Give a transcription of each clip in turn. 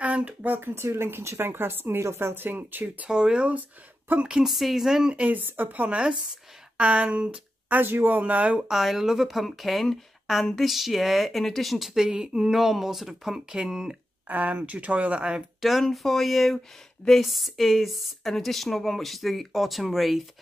and welcome to Lincolnshire Fenncrafts needle felting tutorials. Pumpkin season is upon us and as you all know I love a pumpkin and this year in addition to the normal sort of pumpkin um, tutorial that I've done for you this is an additional one which is the autumn wreath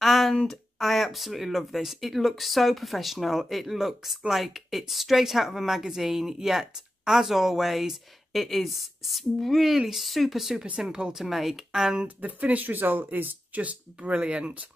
and I absolutely love this. It looks so professional. It looks like it's straight out of a magazine yet as always it is really super, super simple to make and the finished result is just brilliant.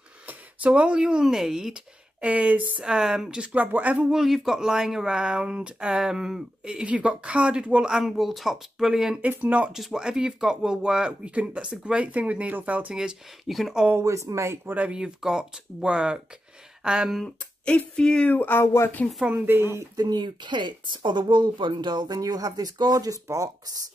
So all you'll need is um, just grab whatever wool you've got lying around. Um, if you've got carded wool and wool tops, brilliant. If not, just whatever you've got will work. You can. That's the great thing with needle felting is you can always make whatever you've got work. Um, if you are working from the, the new kit or the wool bundle, then you'll have this gorgeous box,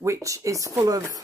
which is full of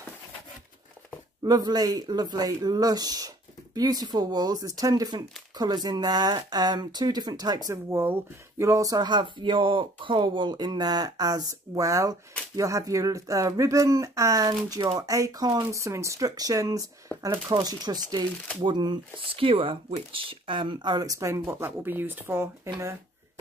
lovely, lovely, lush beautiful wools. There's 10 different colours in there, um, two different types of wool. You'll also have your core wool in there as well. You'll have your uh, ribbon and your acorns, some instructions, and of course your trusty wooden skewer, which um, I'll explain what that will be used for in a,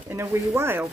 in a wee while.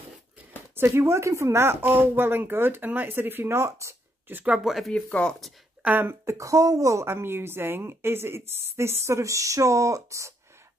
So if you're working from that, all well and good. And like I said, if you're not, just grab whatever you've got. Um, the core wool I'm using is it's this sort of short,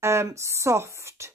um, soft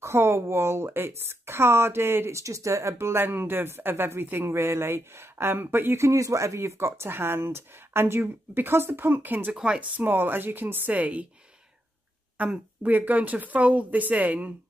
core wool. It's carded. It's just a, a blend of, of everything really. Um, but you can use whatever you've got to hand. And you, because the pumpkins are quite small, as you can see, um, we are going to fold this in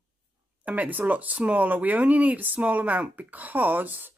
and make this a lot smaller. We only need a small amount because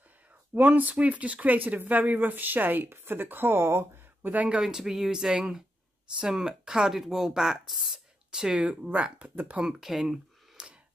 once we've just created a very rough shape for the core, we're then going to be using some carded wool bats to wrap the pumpkin.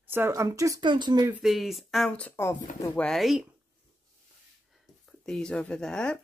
So I'm just going to move these out of the way. Put these over there.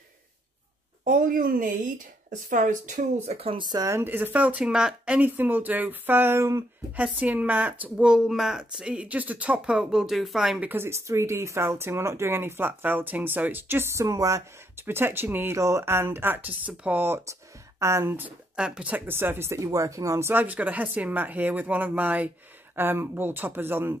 All you'll need as far as tools are concerned is a felting mat anything will do foam hessian mat wool mat just a topper will do fine because it's 3d felting we're not doing any flat felting so it's just somewhere to protect your needle and act as support and uh, protect the surface that you're working on so i've just got a hessian mat here with one of my um, wool toppers on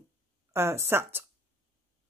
uh, sat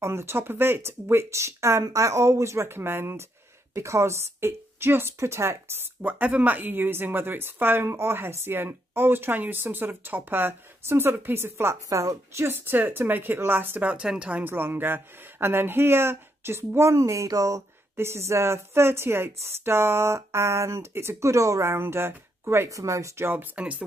on the top of it which um, i always recommend because it just protects whatever mat you're using, whether it's foam or hessian. Always try and use some sort of topper, some sort of piece of flat felt, just to, to make it last about 10 times longer. And then here, just one needle. This is a 38 star and it's a good all-rounder, great for most jobs, and it's the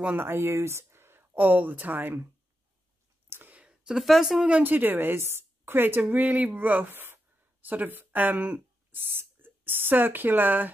one that I use all the time. So the first thing we're going to do is create a really rough sort of um, circular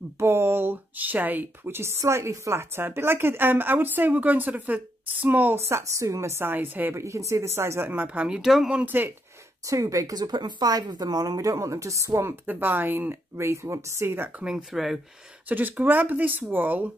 ball shape, which is slightly flatter. A bit like a, um, I would say we're going sort of a small Satsuma size here, but you can see the size of that in my palm. You don't want it too big because we're putting five of them on and we don't want them to swamp the vine wreath. We want to see that coming through. So just grab this wool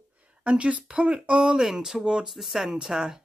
and just pull it all in towards the centre.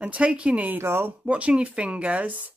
And take your needle, watching your fingers,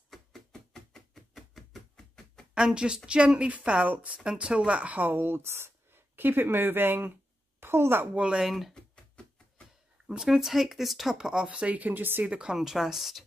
and just gently felt until that holds. Keep it moving, pull that wool in. I'm just going to take this topper off so you can just see the contrast.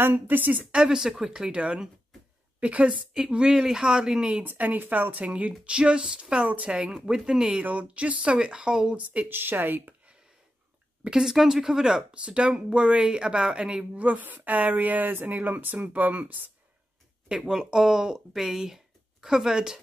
And this is ever so quickly done because it really hardly needs any felting. You're just felting with the needle just so it holds its shape. Because it's going to be covered up so don't worry about any rough areas any lumps and bumps. It will all be covered.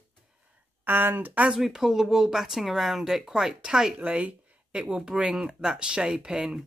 And as we pull the wool batting around it quite tightly it will bring that shape in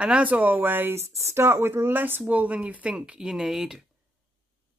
and as always start with less wool than you think you need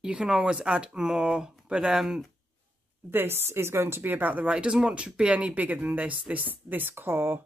you can always add more but um this is going to be about the right it doesn't want to be any bigger than this this this core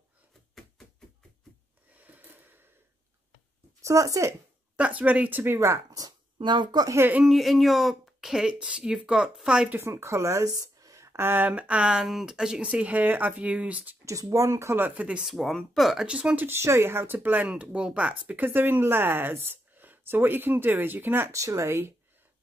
So that's it. That's ready to be wrapped. Now I've got here in, in your kit, you've got five different colours. Um, and as you can see here, I've used just one colour for this one. But I just wanted to show you how to blend wool bats because they're in layers. So what you can do is you can actually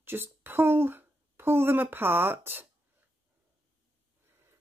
just pull, pull them apart.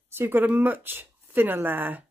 So you've got a much thinner layer.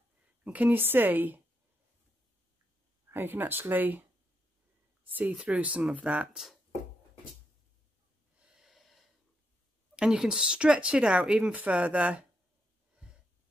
And can you see how you can actually see through some of that? And you can stretch it out even further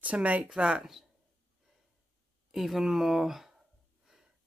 to make that even more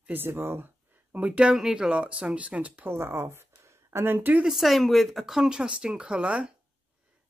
visible. And we don't need a lot so I'm just going to pull that off. And then do the same with a contrasting colour.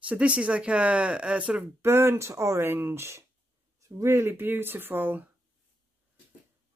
So this is like a, a sort of burnt orange. It's really beautiful.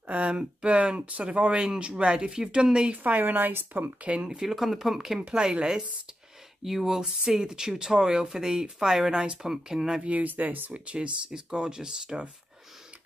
Um, burnt sort of orange red. If you've done the fire and ice pumpkin if you look on the pumpkin playlist you will see the tutorial for the fire and ice pumpkin and I've used this which is is gorgeous stuff.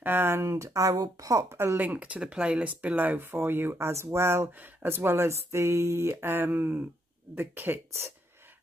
And I will pop a link to the playlist below for you as well as well as the um the kit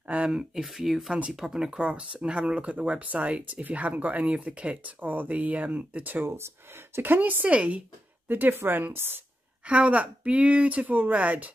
um if you fancy popping across and having a look at the website if you haven't got any of the kit or the um the tools. So can you see the difference? How that beautiful red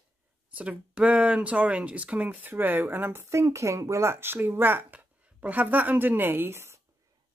sort of burnt orange is coming through and I'm thinking we'll actually wrap, we'll have that underneath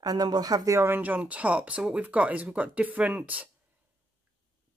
and then we'll have the orange on top. So what we've got is we've got different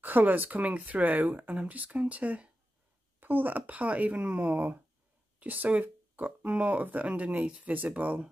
colours coming through and I'm just going to pull that apart even more just so we've got more of the underneath visible.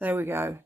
There we go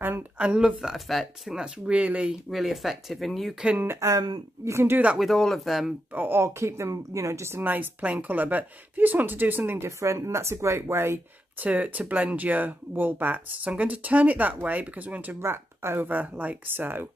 and I love that effect. I think that's really, really effective. And you can um, you can do that with all of them or, or, keep them, you know, just a nice plain colour. But if you just want to do something different, and that's a great way to, to blend your wool bats. So I'm going to turn it that way because we're going to wrap over like so.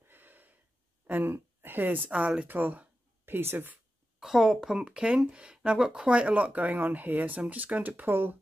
And here's our little piece of core pumpkin. And I've got quite a lot going on here. So I'm just going to pull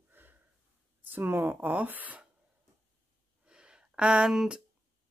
some more off and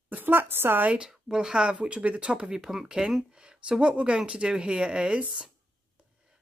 the flat side will have, which will be the top of your pumpkin. So what we're going to do here is,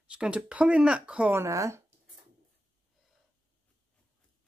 just going to pull in that corner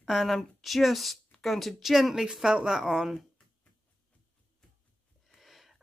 and I'm just going to gently felt that on.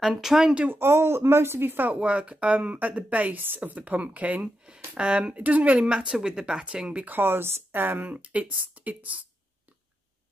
And try and do all, most of your felt work um, at the base of the pumpkin. Um, it doesn't really matter with the batting because um, it's, it's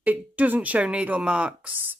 it doesn't show needle marks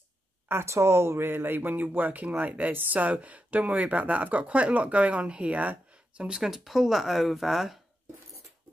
at all really when you're working like this. So don't worry about that. I've got quite a lot going on here. So I'm just going to pull that over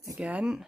again.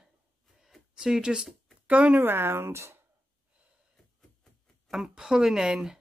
So you're just going around and pulling in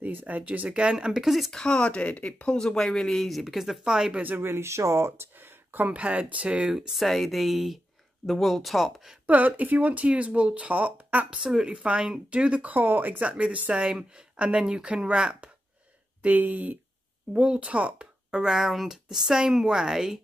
these edges again. And because it's carded it pulls away really easy because the fibers are really short compared to say the the wool top. But if you want to use wool top, absolutely fine. Do the core exactly the same and then you can wrap the wool top around the same way.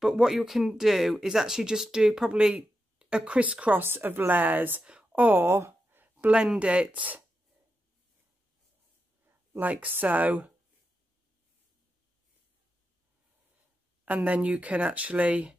But what you can do is actually just do probably a crisscross of layers or blend it like so. And then you can actually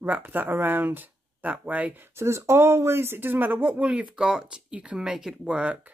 wrap that around that way. So there's always, it doesn't matter what wool you've got, you can make it work.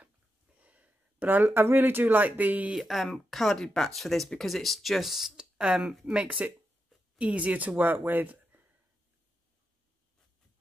But I, I really do like the um, carded bats for this because it's just um, makes it easier to work with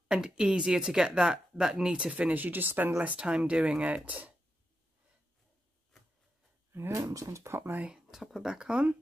and easier to get that, that neater finish. You just spend less time doing it. Yeah, I'm just going to pop my topper back on.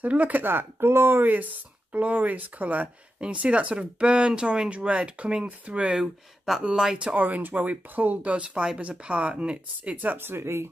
So look at that, glorious, glorious colour. And you see that sort of burnt orange red coming through that lighter orange where we pulled those fibres apart and it's it's absolutely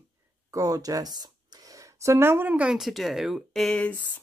gorgeous. So now what I'm going to do is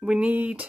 we need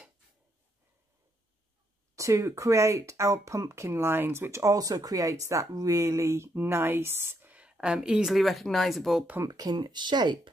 to create our pumpkin lines which also creates that really nice um, easily recognizable pumpkin shape.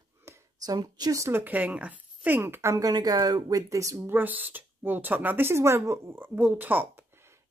So I'm just looking I think I'm going to go with this rust wool top. Now this is where wool top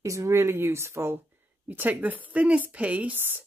is really useful. You take the thinnest piece.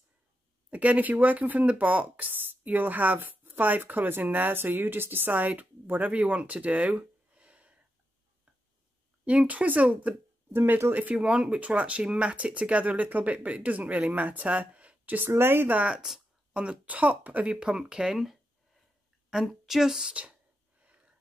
Again, if you're working from the box, you'll have five colours in there. So you just decide whatever you want to do. You can twizzle the, the middle if you want, which will actually mat it together a little bit, but it doesn't really matter. just lay that on the top of your pumpkin and just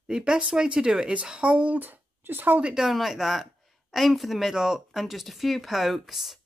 the best way to do it is hold just hold it down like that. Aim for the middle and just a few pokes.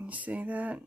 You see that?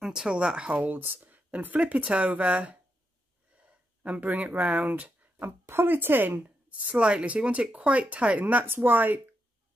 Until that holds. Then flip it over and bring it round and pull it in slightly so you want it quite tight. And that's why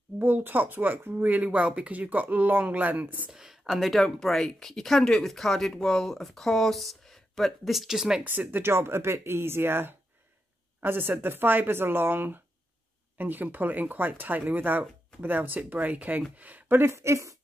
wool tops work really well because you've got long lengths and they don't break. You can do it with carded wool of course but this just makes it the job a bit easier as I said the fibers are long and you can pull it in quite tightly without without it breaking but if if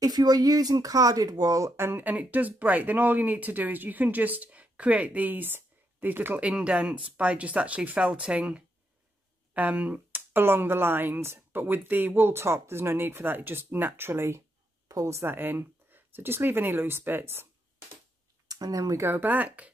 if you are using carded wool and and it does break then all you need to do is you can just create these these little indents by just actually felting um, along the lines. But with the wool top, there's no need for that. It just naturally pulls that in. So just leave any loose bits. And then we go back.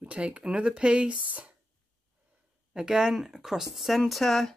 We take another piece. Again, across the centre.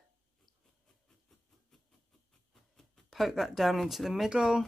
Poke that down into the middle.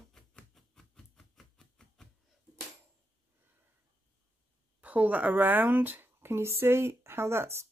pull that around. Can you see how that's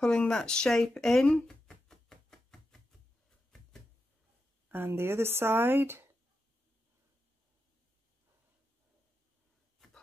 pulling that shape in? And the other side.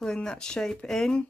Pulling that shape in.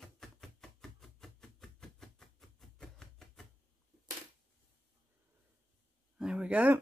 There we go.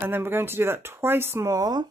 And then we're going to do that twice more.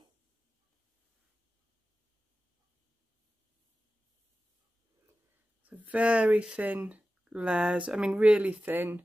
very thin layers. I mean, really thin.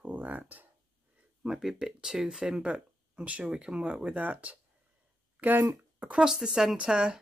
Pull that. Might be a bit too thin, but I'm sure we can work with that. Again, across the centre.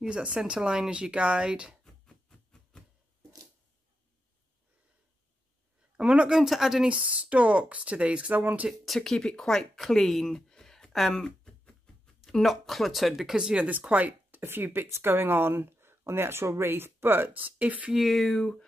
Use that centre line as your guide. And we're not going to add any stalks to these because I want it to keep it quite clean. Um, not cluttered because, you know, there's quite a few bits going on on the actual wreath. But if you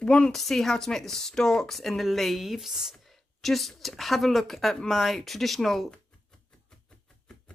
want to see how to make the stalks and the leaves, just have a look at my traditional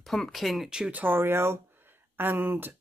pumpkin tutorial and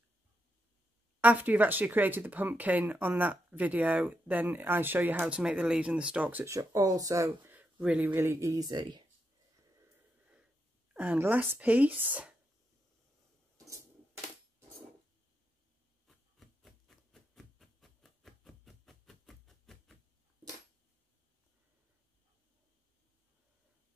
after you've actually created the pumpkin on that video then I show you how to make the leaves and the stalks which are also really really easy and last piece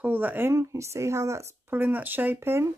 pull that in. You see how that's pulling that shape in?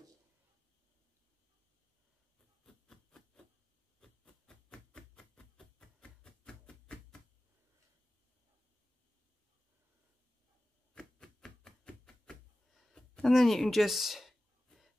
And then you can just,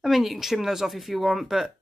I mean, you can trim those off if you want, but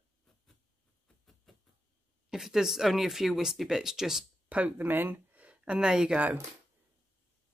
if there's only a few wispy bits, just poke them in. And there you go.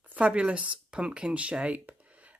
Fabulous pumpkin shape.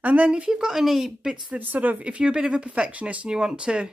And then if you've got any bits that sort of, if you're a bit of a perfectionist and you want to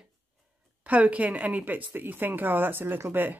poke in any bits that you think, oh, that's a little bit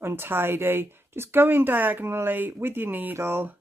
untidy, just go in diagonally with your needle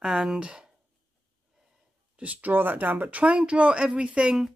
and just draw that down. But try and draw everything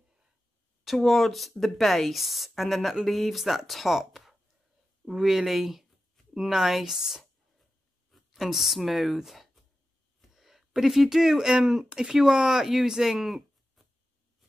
towards the base and then that leaves that top really nice and smooth. But if you do, um, if you are using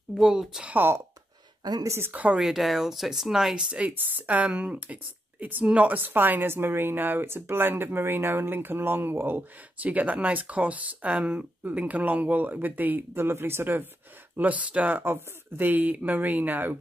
wool top, I think this is Corriedale, so it's nice. It's um, it's it's not as fine as merino. It's a blend of merino and Lincoln long wool, so you get that nice coarse um, Lincoln long wool with the the lovely sort of luster of the merino.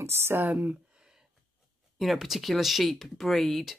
It's um, you know, particular sheep breed.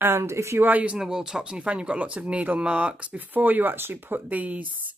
And if you are using the wool tops and you find you've got lots of needle marks, before you actually put these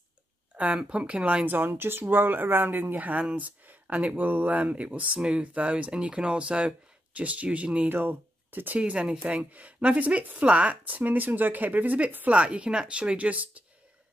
um, pumpkin lines on, just roll it around in your hands and it will um, it will smooth those. And you can also just use your needle to tease anything. Now, if it's a bit flat, I mean, this one's okay, but if it's a bit flat, you can actually just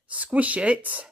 squish it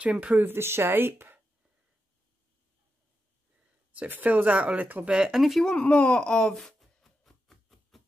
to improve the shape. So it fills out a little bit. And if you want more of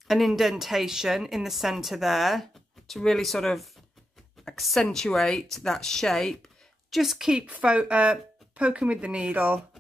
an indentation in the centre there to really sort of accentuate that shape. Just keep uh, poking with the needle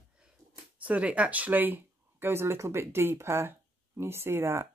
so that it actually goes a little bit deeper. Can you see that?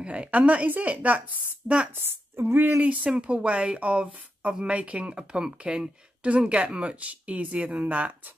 Okay, and that is it. That's that's a really simple way of of making a pumpkin. Doesn't get much easier than that.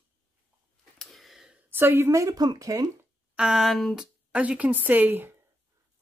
So you've made a pumpkin and as you can see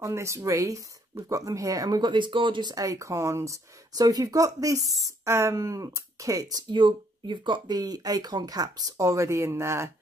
on this wreath, we've got them here and we've got these gorgeous acorns. So if you've got this um, kit, you you've got the acorn caps already in there.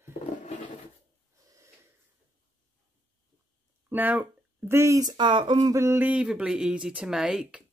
Now, these are unbelievably easy to make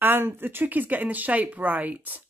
and the trick is getting the shape right.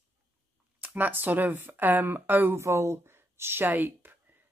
That sort of um, oval shape,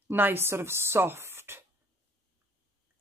nice sort of soft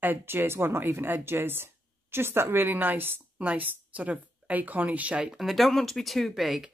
edges, well not even edges, just that really nice, nice sort of acorny shape. And they don't want to be too big.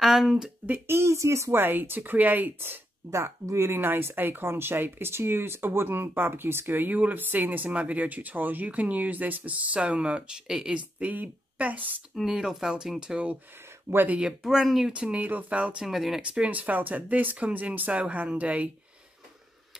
And the easiest way to create that really nice acorn shape is to use a wooden barbecue skewer. You will have seen this in my video tutorials. You can use this for so much. It is the best needle felting tool. Whether you're brand new to needle felting, whether you're an experienced felter, this comes in so handy.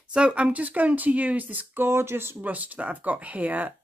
So I'm just going to use this gorgeous rust that I've got here.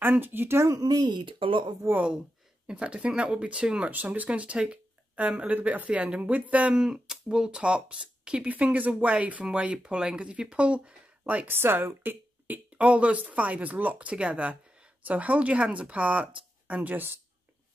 And you don't need a lot of wool. In fact, I think that would be too much. So I'm just going to take um, a little bit off the end. And with them wool tops, keep your fingers away from where you're pulling. Because if you pull like so, it, it all those fibres lock together. So hold your hands apart and just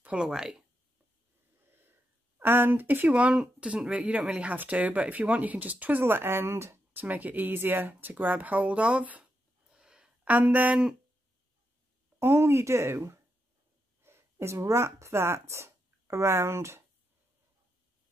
pull away. And if you want, doesn't really, you don't really have to, but if you want, you can just twizzle that end to make it easier to grab hold of. And then all you do is wrap that around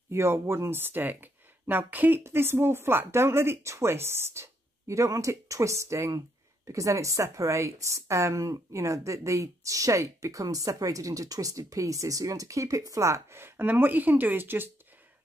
your wooden stick. Now keep this wool flat, don't let it twist. You don't want it twisting because then it separates, um, you know, the, the shape becomes separated into twisted pieces. So you want to keep it flat. And then what you can do is just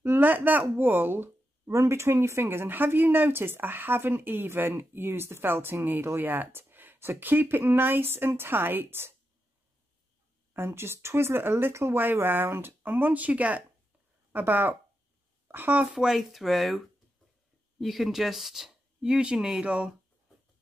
let that wool run between your fingers. And have you noticed I haven't even used the felting needle yet? So keep it nice and tight and just twizzle it a little way round. And once you get about halfway through, you can just use your needle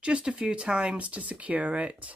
just a few times to secure it.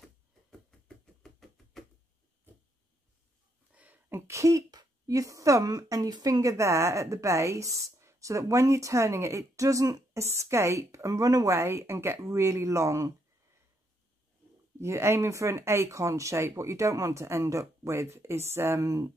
And keep your thumb and your finger there at the base so that when you're turning it, it doesn't escape and run away and get really long. You're aiming for an acorn shape. What you don't want to end up with is, um,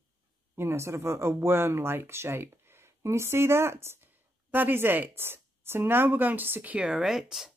you know, sort of a, a worm-like shape. Can you see that? That is it. So now we're going to secure it.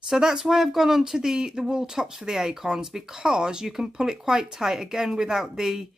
So that's why I've gone on to the, the wool tops for the acorns because you can pull it quite tight again without the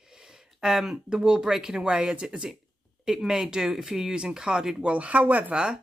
um, the wool breaking away as it, as it, it may do if you're using carded wool. However,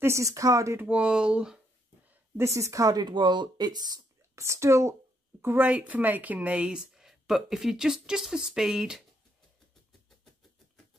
this is carded wool, this is carded wool. It's still great for making these, but if you just, just for speed,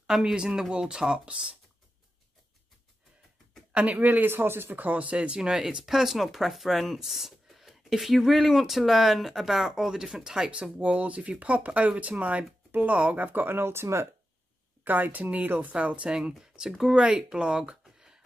I'm using the wool tops. And it really is horses for courses you know it's personal preference. If you really want to learn about all the different types of wools if you pop over to my blog i've got an ultimate guide to needle felting. It's a great blog.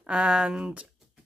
And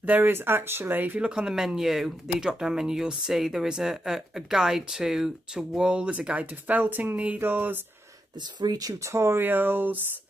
there is actually if you look on the menu the drop down menu you'll see there is a, a, a guide to to wool there's a guide to felting needles there's free tutorials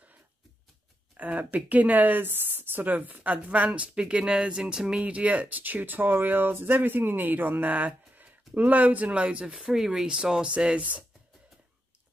uh, beginners, sort of advanced beginners, intermediate tutorials. There's everything you need on there. Loads and loads of free resources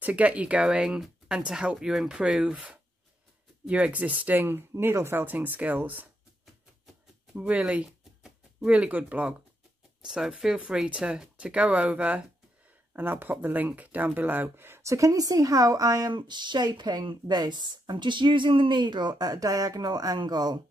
to get you going and to help you improve your existing needle felting skills. Really, really good blog. So feel free to, to go over and I'll pop the link down below. So can you see how I am shaping this? I'm just using the needle at a diagonal angle,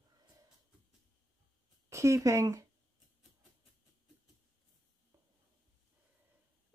keeping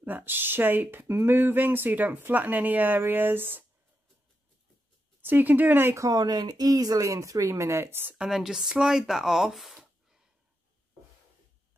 that shape moving so you don't flatten any areas. So you can do an acorn in easily in three minutes and then just slide that off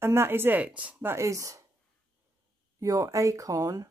and that is it. That is your acorn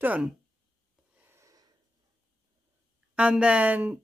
done. And then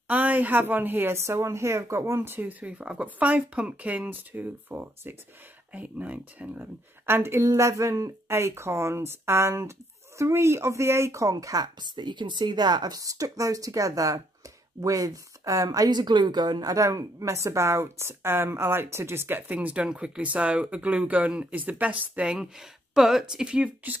I have on here, so on here I've got one, two, three, four, I've got five pumpkins, two, four, six, eight, nine, ten, eleven, and 11 acorns. And three of the acorn caps that you can see there, I've stuck those together with, um, I use a glue gun. I don't mess about. Um, I like to just get things done quickly. So a glue gun is the best thing. But if you've just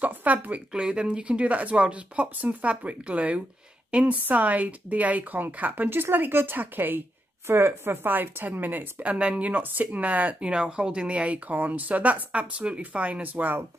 got fabric glue, then you can do that as well. Just pop some fabric glue inside the acorn cap and just let it go tacky for, for five, ten minutes. And then you're not sitting there, you know, holding the acorn. So that's absolutely fine as well.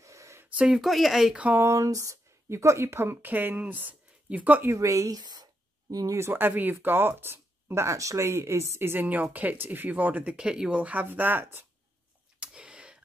So you've got your acorns, you've got your pumpkins, you've got your wreath. You can use whatever you've got. That actually is, is in your kit. If you've ordered the kit, you will have that.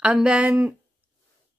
And then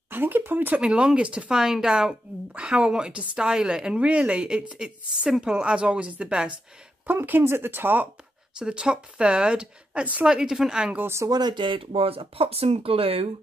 I think it probably took me longest to find out how I wanted to style it. And really, it's, it's simple, as always, is the best. Pumpkins at the top, so the top third, at slightly different angles. So what I did was I popped some glue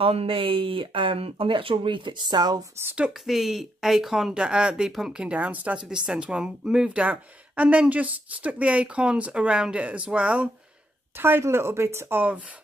on the um, on the actual wreath itself, stuck the acorn, uh, the pumpkin down, started with this centre one, moved out, and then just stuck the acorns around it as well. Tied a little bit of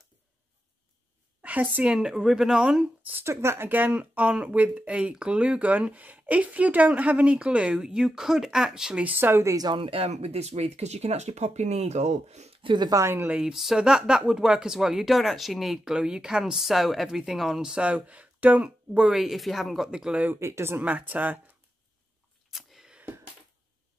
Hessian ribbon on, stuck that again on with a glue gun. If you don't have any glue, you could actually sew these on um, with this wreath because you can actually pop your needle through the vine leaves. So that, that would work as well. You don't actually need glue. You can sew everything on. So don't worry if you haven't got the glue. It doesn't matter.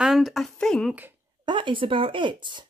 And I think that is about it.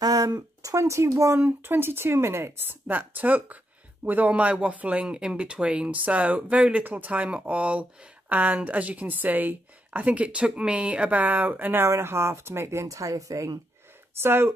Um, 21, 22 minutes that took with all my waffling in between. So very little time at all. And as you can see, I think it took me about an hour and a half to make the entire thing. So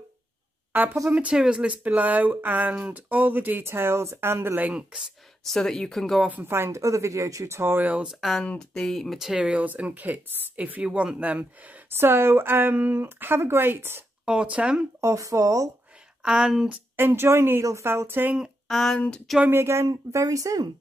I'll pop a materials list below and all the details and the links so that you can go off and find other video tutorials and the materials and kits if you want them. So um, have a great autumn or fall and enjoy needle felting and join me again very soon.